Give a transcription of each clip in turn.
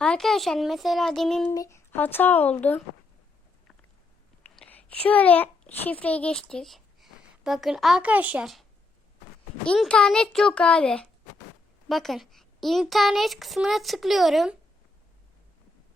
Arkadaşlar mesela demin bir hata oldu. Şöyle şifreyi geçtik. Bakın arkadaşlar. İnternet yok abi. Bakın internet kısmına tıklıyorum.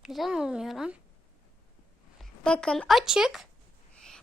Neden olmuyor lan? Bakın açık.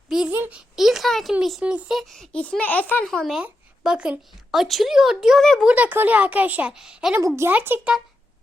Bizim internetin ismi ise ismi Esenhome. Bakın açılıyor diyor ve burada kalıyor arkadaşlar. Yani bu gerçekten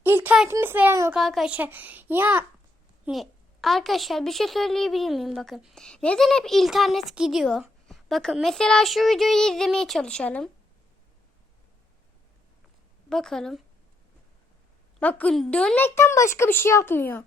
internetimiz falan yok arkadaşlar. Ya ne? Arkadaşlar bir şey söyleyebilir miyim bakın. Neden hep internet gidiyor? Bakın mesela şu videoyu izlemeye çalışalım. Bakalım. Bakın dönmekten başka bir şey yapmıyor.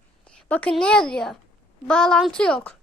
Bakın ne yazıyor? Bağlantı yok.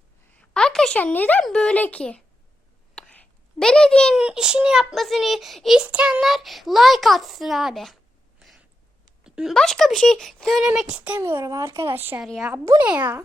Arkadaşlar neden böyle ki? Belediyenin işini yapmasını isteyenler like atsın abi. Başka bir şey söylemek istemiyorum arkadaşlar ya. Bu ne ya?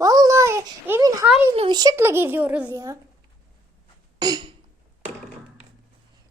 Vallahi evin her yerine ışıkla geziyoruz ya.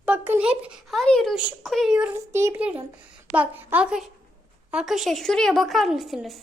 Bakın hep her yere ışık koyuyoruz diyebilirim. Bak arkadaş, arkadaşlar şuraya bakar mısınız?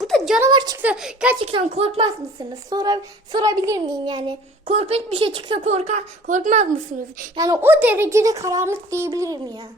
Bu da canavar çıksa gerçekten korkmaz mısınız? Sora, sorabilir miyim yani? Korkunç bir şey çıksa korkar, korkmaz mısınız? Yani o derecede karanlık diyebilirim ya.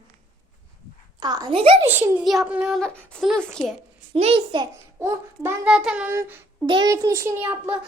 Aa, neden işinizi yapmıyorsunuz ki? Neyse, o ben zaten onun devletin işini yapma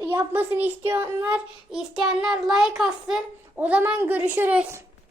yapmasını isteyenler isteyenler like atsın. O zaman görüşürüz.